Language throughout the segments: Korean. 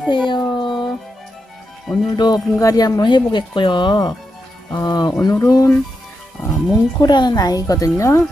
안녕하세요. 오늘도 분갈이 한번 해보겠고요. 어, 오늘은 어, 뭉코라는 아이거든요.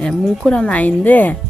예, 뭉코라는 아이인데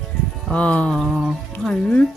어, 한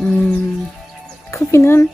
음, 크기는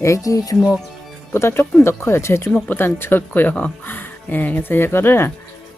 애기 주먹보다 조금 더 커요. 제 주먹보다는 적고요. 예, 그래서 이거를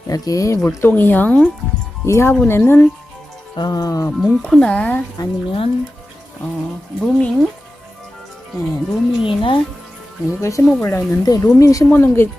여기 물동이형 이 화분에는 어, 뭉코나 아니면 어, 로밍, 예, 로밍이나 이걸 심어보려고 했는데, 로밍 심어놓은 게,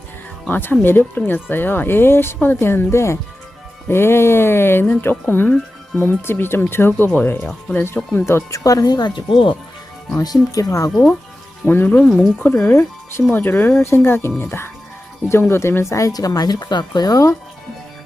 아, 참 매력적이었어요. 얘 심어도 되는데, 얘는 조금 몸집이 좀 적어 보여요. 그래서 조금 더 추가를 해가지고, 어, 심기로 하고, 오늘은 뭉크를 심어줄 생각입니다. 이 정도 되면 사이즈가 맞을 것 같고요.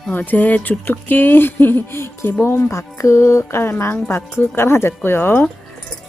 어, 제 주특기 기본 바크 깔망 바크 깔아졌고요.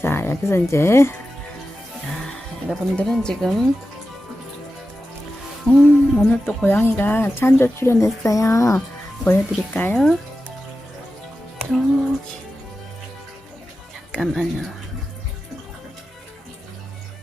자 여기서 이제 자, 여러분들은 지금 음, 오늘 또 고양이가 찬조 출연했어요. 보여드릴까요? 저기 잠깐만요.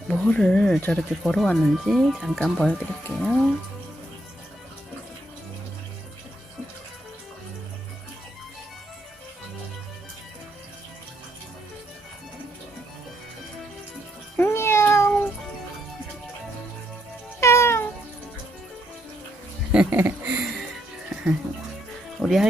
뭐를 저렇게 걸어왔는지 잠깐 보여드릴게요.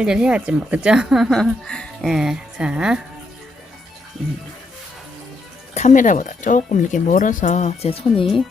할 일 해야지 뭐 그죠? 예, 자 음, 카메라보다 조금 이렇게 멀어서 제 손이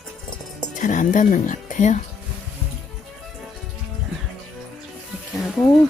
잘 안 닿는 것 같아요. 이렇게 하고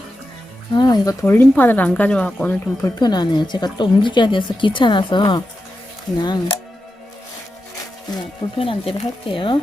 아 이거 돌림판을 안 가져와갖고 오늘 좀 불편하네요. 제가 또 움직여야 돼서 귀찮아서 그냥 그냥 불편한 대로 할게요.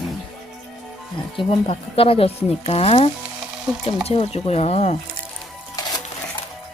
네. 자, 기본 바퀴 깔아줬으니까 흙좀 채워주고요.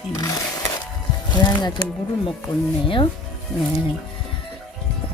음, 고양이가 지금 물을 먹고 있네요. 네.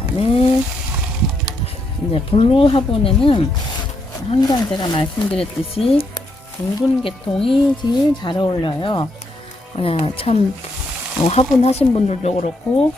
그다음에 이제 블루 화분에는 항상 제가 말씀드렸듯이 붉은 계통이 제일 잘 어울려요. 네, 참 어, 화분 하신 분들도 그렇고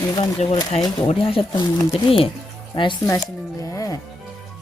일반적으로 다육이 오래 하셨던 분들이 말씀하시는데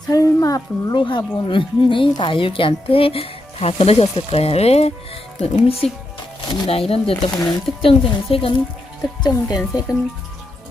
설마 블루 화분이 다육이한테 다 그러셨을 거예요. 왜? 그 음식이나 이런 데도 보면 특정된 색은 특정된 색은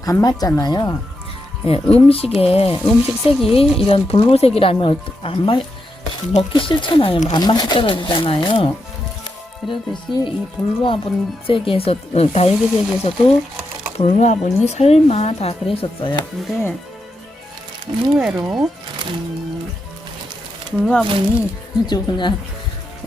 안 맞잖아요. 예, 음식에 음식 색이 이런 블루색이라면 안 맛, 먹기 싫잖아요. 안 맛이 떨어지잖아요. 그러듯이 이 블루 화분 색에서 어, 다육이 색에서도 블루 화분이 설마 다 그랬었어요. 근데 의외로 음, 블루 화분이 아주 그냥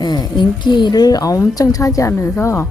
예, 인기를 엄청 차지하면서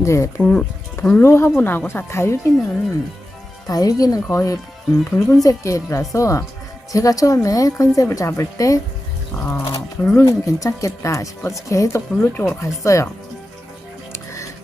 이제 블, 블루 화분하고 사, 다육이는 다육이는 거의 음, 붉은색 계열이라서 제가 처음에 컨셉을 잡을 때 어, 블루는 괜찮겠다 싶어서 계속 블루 쪽으로 갔어요.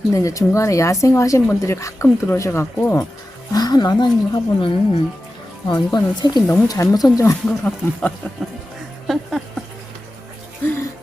근데 이제 중간에 야생 하신 분들이 가끔 들어오셔갖고 아 나나님 화분은 어, 이거는 색이 너무 잘못 선정한 거라고 막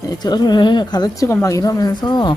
네, 저를 가르치고 막 이러면서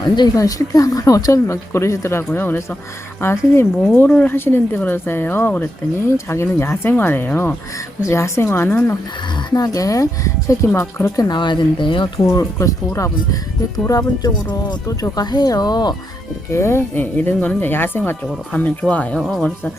완전 이건 실패한 거라고 처음에 막 그러시더라고요. 그래서 아 선생님 뭐를 하시는데 그러세요? 그랬더니 자기는 야생화래요. 그래서 야생화는 환하게 색이 막 그렇게 나와야 된대요. 돌 그래서 돌화분 근데 돌화분 쪽으로 또 저가 해요. 이렇게 예, 이런 거는 야생화 쪽으로 가면 좋아요. 그래서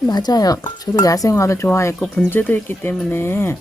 맞아요. 저도 야생화도 좋아했고 분재도 했기 때문에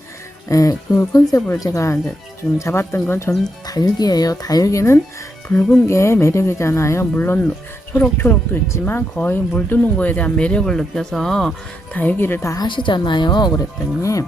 예, 그 컨셉을 제가 이제 좀 잡았던 건 전 다육이에요. 다육이는 붉은 게 매력이잖아요. 물론 초록초록도 있지만 거의 물드는 거에 대한 매력을 느껴서 다육이를 다 하시잖아요. 그랬더니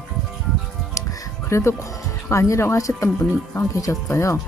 그래도 꼭 아니라고 하셨던 분이 계셨어요.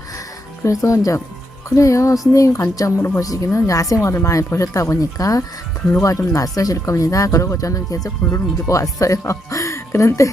그래서 이제 그래요. 선생님 관점으로 보시기는 야생화를 많이 보셨다 보니까 블루가 좀 낯서실 겁니다. 그리고 저는 계속 블루를 밀고 왔어요. 그런데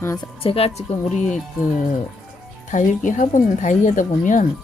어, 제가 지금 우리 그 다육이 화분 다이에도 보면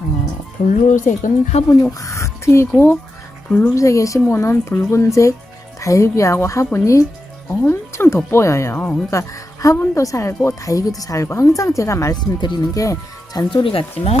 어, 블루색은 화분이 확 트이고 블루색에 심어놓은 붉은색 다육이하고 화분이 엄청 돋보여요. 그러니까 화분도 살고 다육이도 살고 항상 제가 말씀드리는 게 잔소리 같지만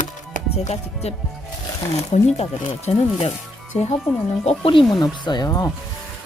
제가 직접 어, 보니까 그래요. 저는 이제 제 화분에는 꽃뿌림은 없어요.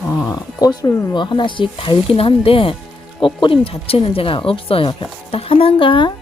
어, 꽃을 뭐 하나씩 달기는 한데 꽃그림 자체는 제가 없어요. 딱 하나인가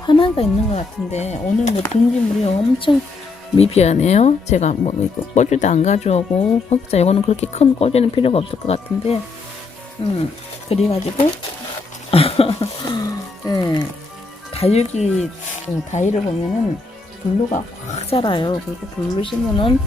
하나가 있는 것 같은데 오늘 뭐 준비물이 엄청 미비하네요. 제가 뭐 이거 꼬주도 안 가져오고 혹자 이거는 그렇게 큰 꼬주는 필요가 없을 것 같은데 음 그래가지고 네 다육이 음, 다이를 보면은 블루가 확 자라요. 그리고 블루 심으면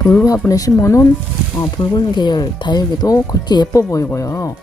블루 화분에 심어놓은 어, 붉은 계열 다육이도 그렇게 예뻐 보이고요.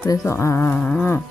그래서 아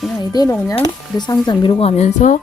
그냥 이대로 그냥 그래서 항상 미루고 가면서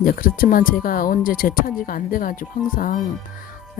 이제 그렇지만 제가 언제 제 차지가 안 돼가지고 항상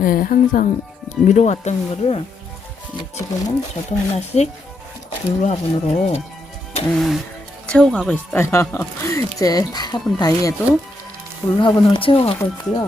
예, 항상 미뤄왔던 거를 이제 지금은 저도 하나씩 블루 화분으로 예, 채워가고 있어요. 제 화분 다이에도 화분으로 채워가고 있고요.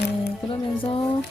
예, 그러면서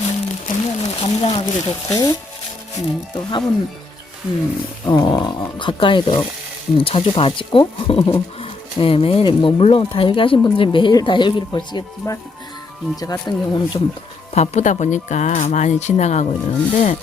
음, 보면은 감장하기도 좋고 음, 또 화분 음, 어, 가까이도 음, 자주 봐지고 네, 매일 뭐 물론 다육이 하신 분들이 매일 다육이를 보시겠지만 음, 저 같은 경우는 좀 바쁘다 보니까 많이 지나가고 이러는데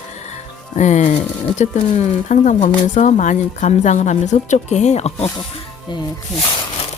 예, 어쨌든 항상 보면서 많이 감상을 하면서 흡족해 해요. 예, 예,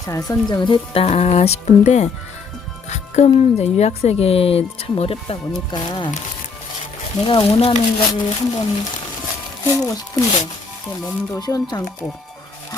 잘 선정을 했다 싶은데 가끔 이제 유학 세계 참 어렵다 보니까 내가 원하는 거를 한번 해보고 싶은데 제 몸도 시원찮고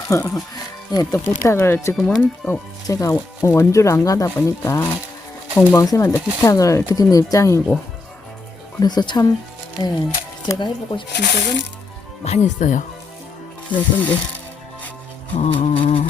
예, 또 부탁을 지금은 또 제가 원주를 안 가다 보니까 공방쌤한테 부탁을 드리는 입장이고 그래서 참 예, 제가 해보고 싶은 쪽은 많이 있어요. 그래서 이제 어,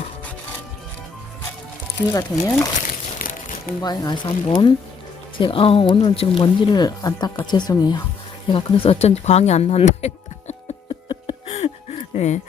기회가 되면 공방에 가서 한번 제가 어, 오늘 지금 먼지를 안 닦아 죄송해요. 제가 그래서 어쩐지 광이 안 난다 했다. 네.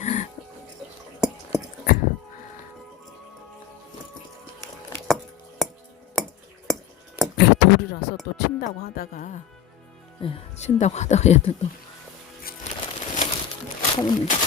네, 돌이라서 또 친다고 하다가 예, 친다고 하다가 얘들도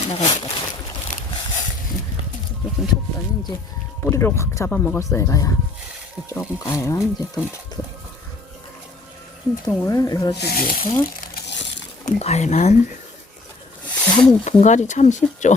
나갈 것 같아. 예, 조금 쳤더니 이제 뿌리를 확 잡아먹었어 얘가야. 조금 가야만 이제 좀 더. 한 통을 열어주기 위해서 분갈만 한번 분갈이 참 쉽죠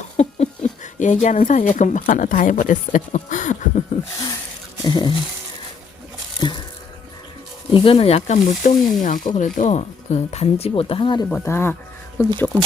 얘기하는 사이에 금방 하나 다 해버렸어요 예. 이거는 약간 물동형이었고 그래도 그 단지보다 항아리보다 여기 조금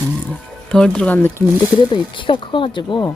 음, 덜 들어간 느낌인데 그래도 이 키가 커가지고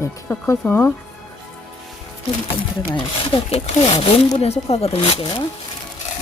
예, 키가 커서 여기 좀 들어가요 키가 꽤 커요 롱분에 속하거든요 이게요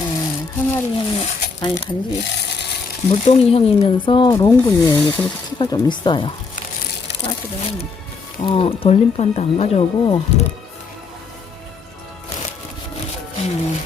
예, 항아리 형 아니 단지 물동이 형이면서 롱분이에요. 이게 그래서 키가 좀 있어요. 사실은 어 돌림판도 안 가져오고 음,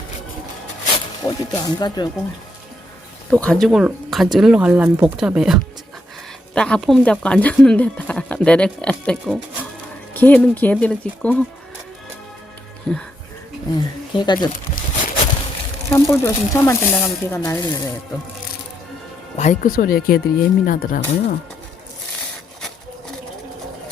꼬지도 안 가져오고 또 가지고 가지러 가려면 복잡해요. 딱 폼 잡고 앉았는데 다 내려가야 되고 개는 개대로 짓고 예, 개가 좀 산불 조심 차만 지나가면 걔가 난리를 내요 또 마이크 소리에 걔들이 예민하더라고요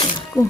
그래갖고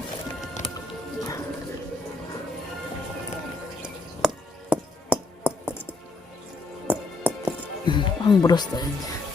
꽉 물었어요 이제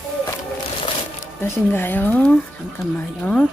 다신가요? 잠깐만요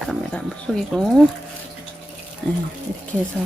카메라 한번 숙이고 네, 이렇게 해서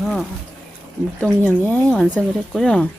물동형에 완성을 했고요.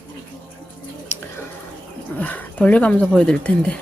돌려가면서 보여드릴 텐데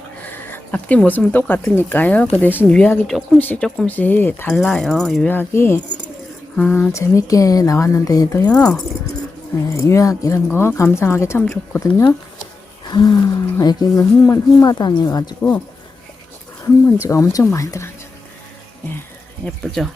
앞뒤 모습은 똑같으니까요. 그 대신 유약이 조금씩 조금씩 달라요. 유약이 아, 재밌게 나왔는데도요. 네, 유약 이런 거 감상하기 참 좋거든요. 아, 여기는 흙마, 흙마당이 가지고 흙먼지가 엄청 많이 들어가죠. 예, 예쁘죠?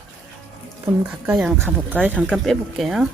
좀 가까이 한번 가볼까요? 잠깐 빼볼게요.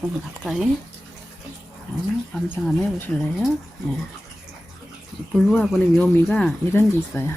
좀 가까이 어, 감상 한번 해보실래요? 예. 블루화분의 묘미가 이런 게 있어요.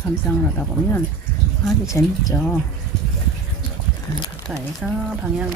감상을 하다 보면 아주 재밌죠. 아, 가까이서 방향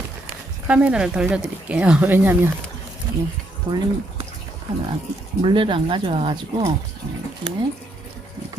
카메라를 돌려드릴게요. 왜냐면 예, 돌림 물레를 안 가져와가지고 이렇게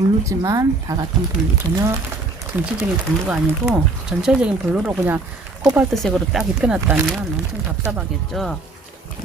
블루지만 다 같은 블루 전혀 전체적인 블루가 아니고 전체적인 블루로 그냥 코발트색으로 딱 입혀놨다면 엄청 답답하겠죠.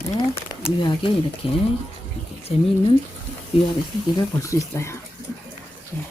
네, 유하게 이렇게, 이렇게 재미있는 유하의 세계를 볼 수 있어요. 네,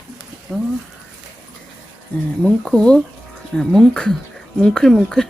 그리고 어, 뭉크, 어, 뭉크, 뭉클뭉클.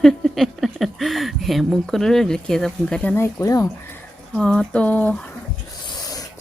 예, 뭉클을 이렇게 해서 분갈이 하나 있고요. 어, 또,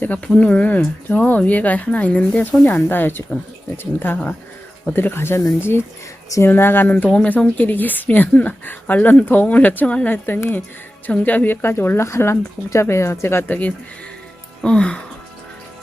제가 분을, 저 위에가 하나 있는데 손이 안 닿아요, 지금. 지금 다 어디를 가셨는지. 지나가는 도움의 손길이 계시면 얼른 도움을 요청하려 했더니 정자 위에까지 올라가려면 복잡해요. 제가 저기, 어,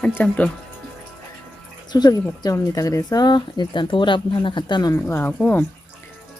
한참 또 수석이 복잡합니다. 그래서 일단 도우라분 하나 갖다 놓는 거 하고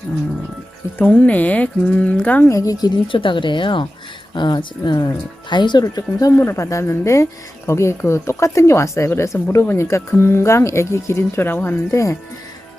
어, 이 동네에 금강 애기 기린초다 그래요. 어, 지- 어, 다이소를 조금 선물을 받았는데 거기에 그 똑같은 게 왔어요. 그래서 물어보니까 금강 애기 기린초라고 하는데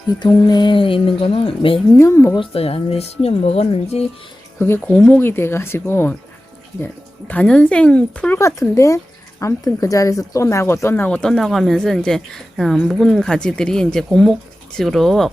이 동네에 있는 거는 몇 년 먹었어요. 한 몇십 년 먹었는지 그게 고목이 돼가지고 단연생 풀 같은데 아무튼 그 자리에서 또 나고 또 나고 또 나고 하면서 이제 어, 묵은 가지들이 이제 고목식으로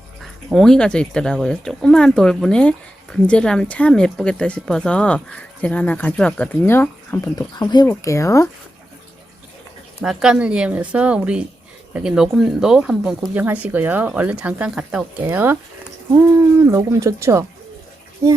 엉이가 져 있더라고요. 조그만 돌분에 분재를 하면 참 예쁘겠다 싶어서 제가 하나 가져왔거든요. 한번 또 한번 해볼게요. 막간을 이용해서 우리 여기 녹음도 한번 구경하시고요. 얼른 잠깐 갔다 올게요. 음, 녹음 좋죠? 이야,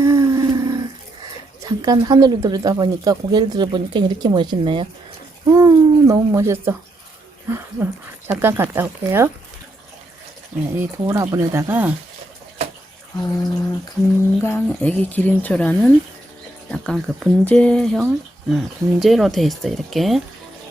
잠깐 하늘을 들여다 보니까 고개를 들어보니까 이렇게 멋있네요. 음, 너무 멋있어. 잠깐 갔다 올게요. 네, 이 도라분에다가 어, 금강 애기 기린초라는 약간 그 분재형? 음, 분재로 돼 있어 이렇게.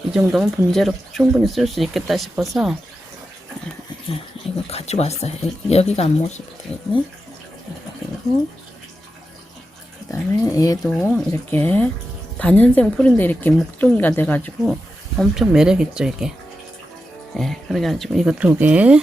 이 정도면 분재로 충분히 쓸 수 있겠다 싶어서 예, 예, 이거 가지고 왔어요. 여- 여기가 안 모시면 되겠네. 그리고 그 다음에 얘도 이렇게 단연생 풀인데 이렇게 묵종이가 돼가지고 엄청 매력있죠 이게. 예, 그래가지고 이거 두개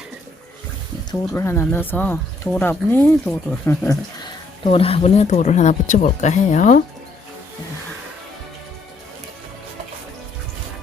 돌을 하나 넣어서 돌아분에 돌을 돌아분에 돌을 하나 붙여볼까 해요.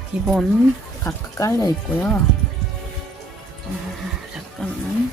기본 각각 깔려 있고요. 어, 잠깐만.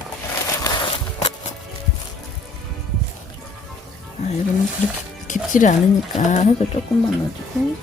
아, 이거는 그렇게 깊지를 않으니까 해도 조금만 넣어주고.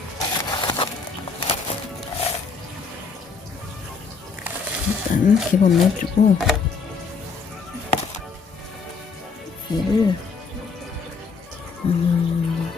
일단 기본 넣어주고. 얘를 음,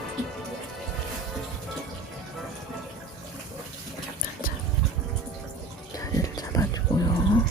자리를 잡아주고요.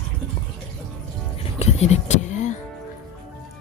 이렇게 이렇게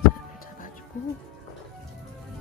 자리를 잡아주고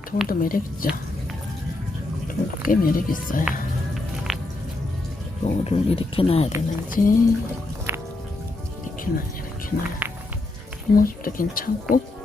돌도 매력 있죠. 돌도 꽤 매력 있어요. 돌을 이렇게 놔야 되는지 이렇게 놔 이렇게 놔. 이 모습도 괜찮고.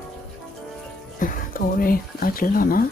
돌이 나질라나?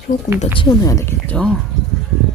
조금 더 치워내야 되겠죠?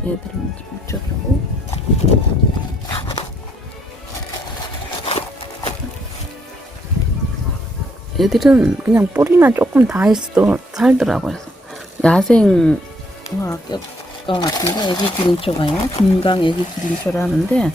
얘들을 먼저 묻혀주고 얘들은 그냥 뿌리만 조금 다 있어도 살더라고요. 야생화 것 같은데 애기 기린초가요. 금강 애기 기린초라 하는데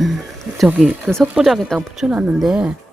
음, 저기 그 석부작에다가 붙여놨는데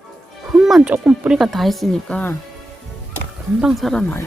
흙만 조금 뿌리가 다 있으니까 금방 살아나요.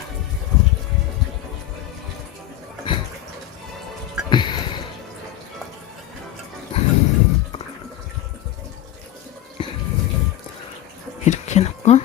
이렇게 놓고.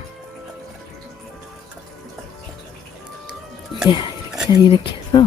예, 이렇게 이렇게 해서.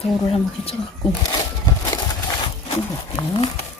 이렇게. 돌을 한번 붙여갖고 해볼게요.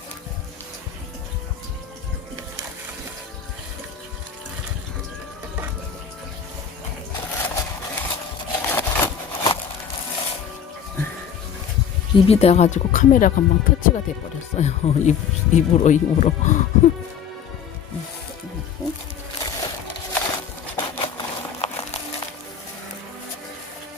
입이 돼가지고 카메라 금방 터치가 돼버렸어요. 입, 입으로, 입으로.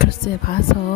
글쎄 봐서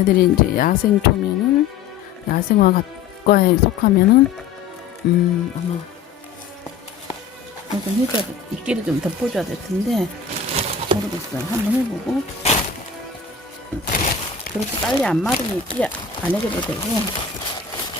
애들이 이제 야생 초면은 야생화 과에 속하면은 음 아마 좀 해줘야 돼. 이끼를 좀 덮어줘야 될 텐데 모르겠어요. 한번 해보고. 그렇게 빨리 안 마르면 이끼 안 해줘도 되고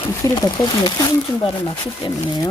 이끼를 덮어주면 수분 증가를 막기 때문에요.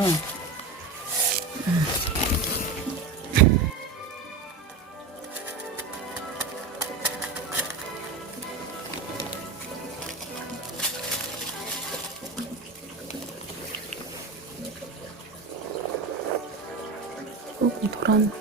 음,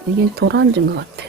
이게 도란지인 것 같아.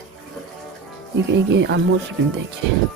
이게, 이게 앞모습인데, 이게.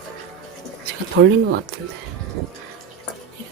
제가 돌린 것 같은데.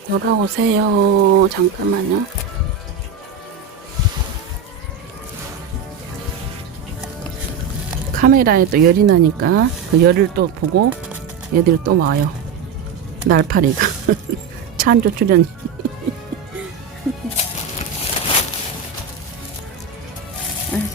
돌아오세요. 잠깐만요. 카메라에 또 열이 나니까 그 열을 또 보고 얘들이 또 와요. 날파리가. 찬조 출연.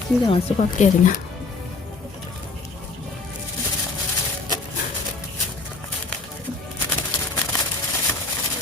신경 안 쓰고 할게, 그냥.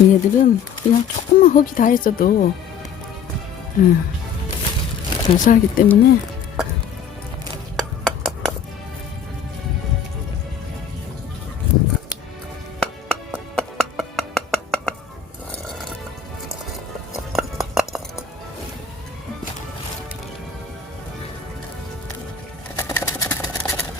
얘들은 그냥 조금만 흙이 다 있어도, 음, 잘 살기 때문에,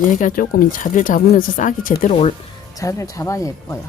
얘가 조금 자를 잡으면서 싹이 제대로 올, 자를 잡아야 예뻐요.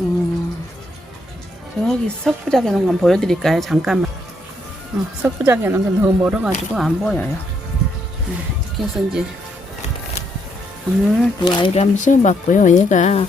음, 저기 석부작에 놓은 건 보여드릴까요? 잠깐만. 어, 석부작에 놓은 건 너무 멀어가지고 안 보여요. 네, 이렇게 해서 이제 오늘 두 아이를 한번 시험봤고요. 얘가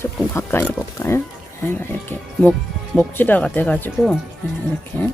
조금 가까이 볼까요? 얘가 이렇게 목, 목지라가 돼가지고 네, 이렇게 네,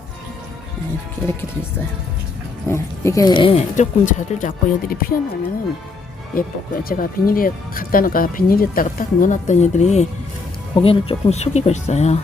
이렇게 이렇게 돼 있어요. 네, 이게 조금 자주 잡고 얘들이 피어나면은 예쁘고요. 제가 비닐에 갖다 놓가 비닐에다가 딱 넣어놨던 애들이 고개를 조금 숙이고 있어요.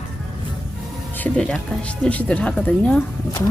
시들 약간 시들시들 하거든요. 그래서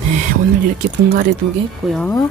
네, 오늘 이렇게 분갈이 두 개 했고요.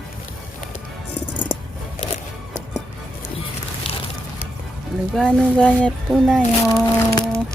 누가 누가 예쁘나요?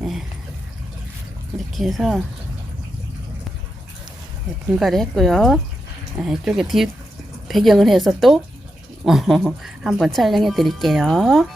네, 이렇게 해서 네, 분갈이 했고요. 네, 이쪽에 뒤 배경을 해서 또 어, 한번 촬영해 드릴게요.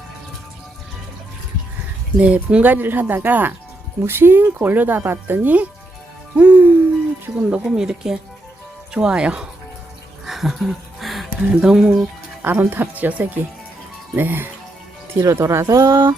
네, 분갈이를 하다가 무심코 올려다 봤더니 음, 지금 녹음이 이렇게 좋아요. 너무 아름답죠, 색이. 네, 뒤로 돌아서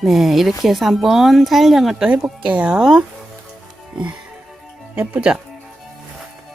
네, 이렇게 해서 한번 촬영을 또 해볼게요. 네, 예쁘죠?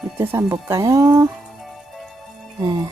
밑에서 한번 볼까요? 네,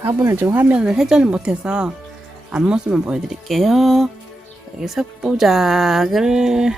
화분을 지금 화면을 회전을 못해서 앞모습만 보여드릴게요. 여기 석부작을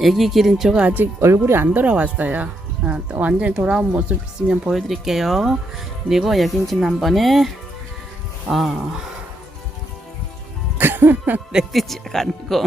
애기 기른 저가 아직 얼굴이 안 돌아왔어요. 어, 또 완전히 돌아온 모습 있으면 보여드릴게요. 그리고 여긴 지금 한 번에 어, 레티지아가 아니고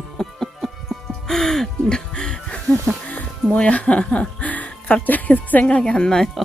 뭐야 갑자기 생각이 안 나요.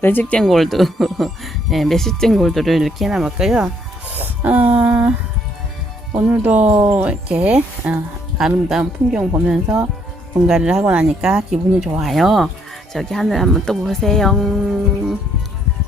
매직젠 골드, 네, 매직젠 골드를 이렇게 해놔볼까요? 어, 오늘도 이렇게 어, 아름다운 풍경 보면서 분갈이를 하고 나니까 기분이 좋아요. 저기 하늘 한번 또 보세요.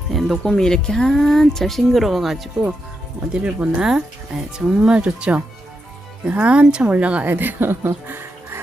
네, 녹음이 이렇게 한참 싱그러워가지고 어디를 보나 네, 정말 좋죠. 한참 올라가야 돼요.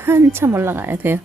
한참 올라가야 돼요.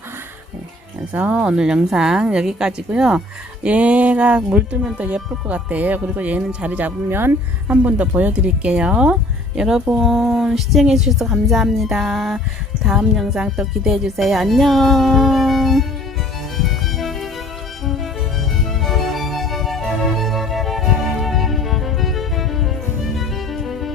네, 그래서 오늘 영상 여기까지고요. 얘가 물들면 더 예쁠 것 같아요. 그리고 얘는 자리 잡으면 한 번 더 보여드릴게요. 여러분 시청해 주셔서 감사합니다. 다음 영상 또 기대해 주세요. 안녕.